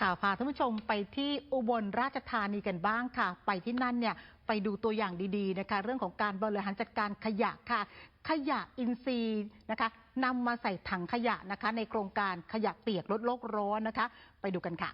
ข่าวพาท่านผู้ชมไปที่อุบลราชธานีกันบ้างค่ะ ไปที่นั่นเนี่ยไปดูตัวอย่างดีๆนะคะ เรื่องของการบริหารจัดการขยะค่ะ ขยะอินทรีย์นะคะนำมาใส่ถังขยะนะคะ ในโครงการขยะเปียกลดโลกร้อนนะคะ ไปดูกันค่ะ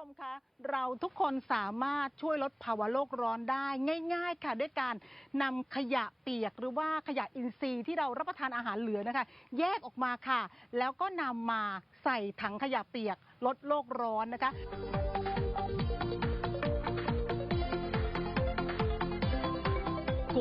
ชมคะเราทุกคนสามารถช่วยลดภาวะโลกร้อนได้ง่าย ๆ ค่ะ ด้วยการนำขยะเปียกหรือว่าขยะอินทรีย์ที่เรารับประทานอาหารเหลือนะคะ แยกออกมาค่ะ แล้วก็นำมาใส่ถังขยะเปียกลดโลกร้อนนะคะ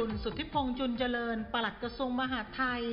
คุณสุทธิพงษ์จุนเจริญ ปลัดกระทรวงมหาดไทย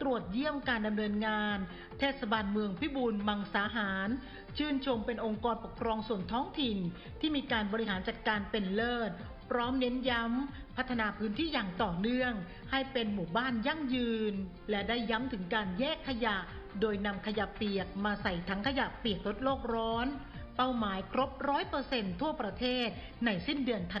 ตรวจเยี่ยมการดำเนินงาน เทศบาลเมืองพิบูลมังสาหาร ชื่นชมเป็นองค์กรปกครองส่วนท้องถิ่น ที่มีการบริหารจัดการเป็นเลิศ พร้อมเน้นย้ำ พัฒนาพื้นที่อย่างต่อเนื่อง ให้เป็นหมู่บ้านยั่งยืน และได้ย้ำถึงการแยกขยะ โดยนำขยะเปียกมาใส่ถังขยะเปียกลดโลกร้อน เป้าหมายครบร้อยเปอร์เซ็นทั่วประเทศในสิ้นเดือนธั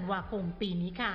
นวาคมปีนี้ค่ะ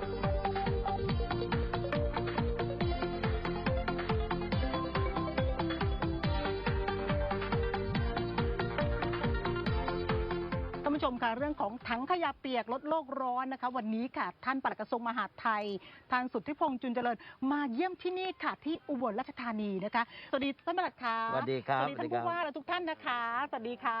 ผู้ชมค่ะเรื่องของทั้ง ยะเปียกลดโลกร้อนนะคะ วันนี้ค่ะ ท่านปลัดกระทรวงมหาดไทยท่านสุทธิพงษ์จุนเจริญ มาเยี่ยมที่นี่ค่ะ ที่อุบลราชธานีนะคะสวัสดีท่านปลัดค่ะสวัสดีครับสวัสดีท่านผู้ว่าและทุกท่านนะคะสวัสดีค่ะ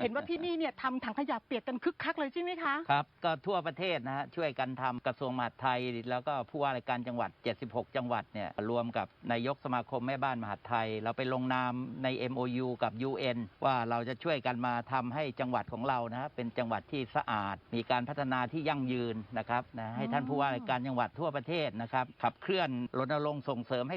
เห็นว่าที่นี่เนี่ยทำถังขยะเปียกกันคึกคักเลยใช่ไหมคะครับก็ทั่วประเทศนะฮะช่วยกันทำกระทรวงมหาดไทย แล้วก็ผู้ว่าราชการจังหวัด 76 จังหวัดเนี่ยรวมกับนายกสมาคมแม่บ้านมหาดไทย เราไปลงนามใน MOU กับ UN ว่าเราจะช่วยกันมาทำให้จังหวัดของเรานะฮะเป็นจังหวัดที่สะอาดมีการพัฒนาที่ยั่งยืนนะครับนะให้ท่านผู้ว่าราชการจังหวัดทั่วประเทศนะครับขับเคลื่อนรณรงค์ส่งเสริมให้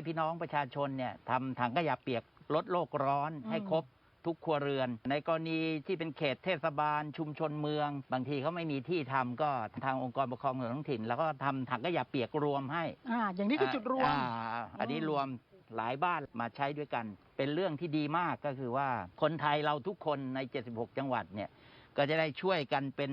พี่น้องประชาชนเนี่ยทำถังขยะเปียกลดโลกร้อนอืมให้ครบทุกครัวเรือน ในกรณีที่เป็นเขตเทศบาลชุมชนเมือง บางทีเขาไม่มีที่ทำก็ทางองค์กรปกครองส่วนท้องถิ่น แล้วก็ทำถังขยะเปียกรวมให้อ่าอย่างนี้คือจุดรวมอ่าอันนี้รวมหลายบ้านมาใช้ด้วยกัน เป็นเรื่องที่ดีมากก็คือว่าคนไทยเราทุกคนใน 76 จังหวัดเนี่ย ก็จะได้ช่วยกันเป็น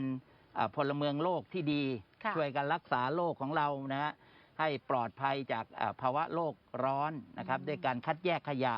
อ่าพลเมืองโลกที่ดีค่ะช่วยกันรักษาโลกของเรานะฮะให้ปลอดภัยจากอ่าภาวะโลกร้อนนะครับด้วยการคัดแยกขยะ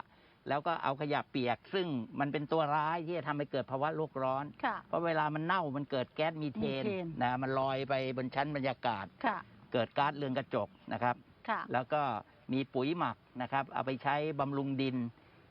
แล้วก็เอาขยะเปียก ซึ่งมันเป็นตัวร้ายที่จะทำให้เกิดภาวะโลกร้อนค่ะเพราะเวลามันเน่ามันเกิดแก๊สมีเทนมีเทนนะมันลอยไปบนชั้นบรรยากาศค่ะเกิดก๊าซเรือนกระจกนะครับค่ะแล้วก็มีปุ๋ยหมักนะครับ เอาไปใช้บำรุงดิน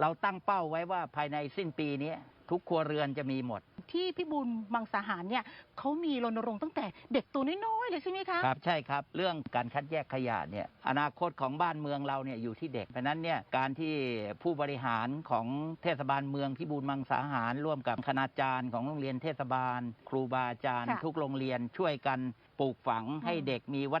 เราตั้งเป้าไว้ว่าภายในสิ้นปีนี้ทุกครัวเรือนจะมีหมด ที่พิบูลมังสาหารเนี่ยเขามีรณรงค์ตั้งแต่เด็กตัวน้อยๆเลยใช่ไหมคะ ครับใช่ครับเรื่องการคัดแยกขยะเนี่ยอนาคตของบ้านเมืองเราเนี่ยอยู่ที่เด็กเพราะฉะนั้นเนี่ยการที่ผู้บริหารของเทศบาลเมืองพิบูลมังสาหาร ร่วมกับคณาจารย์ของโรงเรียนเทศบาล ครูบาอาจารย์ ค่ะ ทุกโรงเรียนช่วยกัน ปลูกฝังอืมให้เด็กมีวั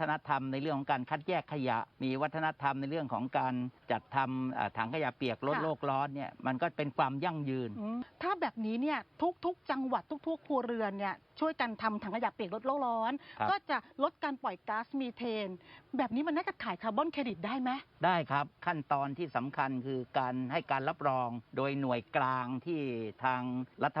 ฒนธรรมในเรื่องของการคัดแยกขยะ มีวัฒนธรรมในเรื่องของการจัดทำอ่าถังขยะเปียกลดโลกร้อนเนี่ยมันก็เป็นความยั่งยืนอืมถ้าแบบนี้เนี่ยทุกๆ จังหวัดทุกๆครัวเรือนเนี่ยช่วยกันทำถังขยะเปียกลดโลกร้อนครับก็จะลดการปล่อยก๊าซมีเทน แบบนี้มันน่าจะขายคาร์บอนเครดิตได้ไหมได้ครับขั้นตอนที่สำคัญคือการให้การรับรองโดยหน่วยกลางที่ทางรัฐ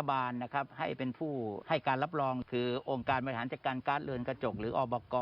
บาลนะครับให้เป็นผู้ให้การรับรองคือองค์การบริหารจัดการก๊าซเรือนกระจกหรืออบก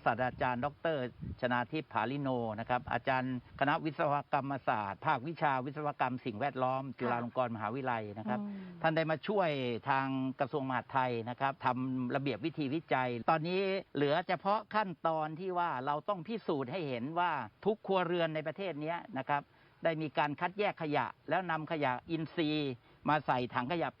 ศาสตราจารย์ ดร ชนาทิพย์ผาลิโนนะครับอาจารย์คณะวิศวกรรมศาสตร์ ภาควิชาวิศวกรรมสิ่งแวดล้อม จุฬาลงกรณ์มหาวิทยาลัยนะครับอืมท่านได้มาช่วยทางกระทรวงมหาดไทยนะครับทำระเบียบวิธีวิจัย ตอนนี้เหลือเฉพาะขั้นตอนที่ว่าเราต้องพิสูจน์ให้เห็นว่าทุกครัวเรือนในประเทศเนี้ยนะครับได้มีการคัดแยกขยะแล้วนำขยะอินทรีย์ มาใส่ถังขยะเ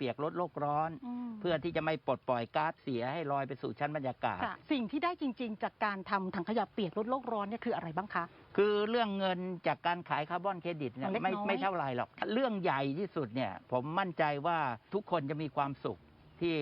ปียกลดโลกร้อนมเพื่อที่จะไม่ปลดปล่อยก๊าซเสียให้ลอยไปสู่ชั้นบรรยากาศ ค่ะ สิ่งที่ได้จริง ๆ จากการทำถังขยะเปียกลดโลกร้อนเนี่ยคืออะไรบ้างคะ คือเรื่องเงินจากการขายคาร์บอนเครดิตเนี่ยเล็กไม่น้อย ไม่เท่าไหร่หรอก เรื่องใหญ่ที่สุดเนี่ยผมมั่นใจว่าทุกคนจะมีความสุขที่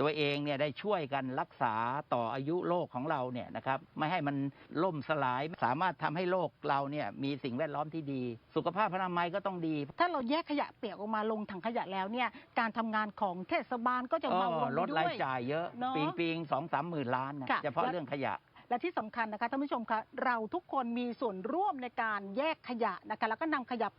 ตัวเองเนี่ยได้ช่วยกันรักษาต่ออายุโลกของเราเนี่ยนะครับไม่ให้มันล่มสลายสามารถทำให้โลกเราเนี่ยมีสิ่งแวดล้อมที่ดี สุขภาพพนามัยก็ต้องดี ถ้าเราแยกขยะเปียกออกมาลงถังขยะแล้วเนี่ยการทำงานของเทศบาลก็จะเบาลงลดด้ราวยยจ่ายเยอะเนอะปิงปิงสองสามหมื่นล้านนะค่ะเฉพาะและเรื่องขยะ และที่สำคัญนะคะท่านผู้ชมคะเราทุกคนมีส่วนร่วมในการแยกขยะนะคะแล้วก็นำขยะเ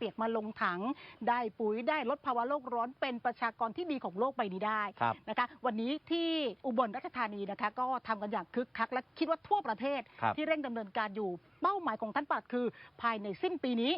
ปียกมาลงถัง ได้ปุ๋ยได้ลดภาวะโลกร้อนเป็นประชากรที่ดีของโลกใบนี้ได้ครับนะคะวันนี้ที่อุบลราชธานีนะคะก็ทำกันอย่างคึกคัก และคิดว่าทั่วประเทศครับที่เร่งดำเนินการอยู่เป้าหมายของท่านปลัดคือ ภายในสิ้นปีนี้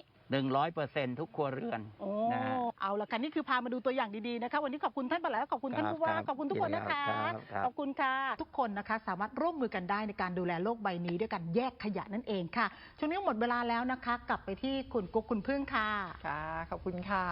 100%ทุกครัวเรือนโอ้นะฮะ เอาละค่ะนี่คือพามาดูตัวอย่างดีๆนะคะ วันนี้ขอบคุณท่านปลัดและขอบคุณท่านครับผู้ว่าครับขอบคุณทุกคนนะคะครับครับขอบคุณค่ะทุกคนนะคะ สามารถร่วมมือกันได้ในการดูแลโลกใบนี้ด้วยการแยกขยะนั่นเองค่ะช่วงนี้หมดเวลาแล้วนะคะ กลับไปที่คุณกุ๊กคุณพึ่งค่ะ ค่ะ ขอบคุณค่ะ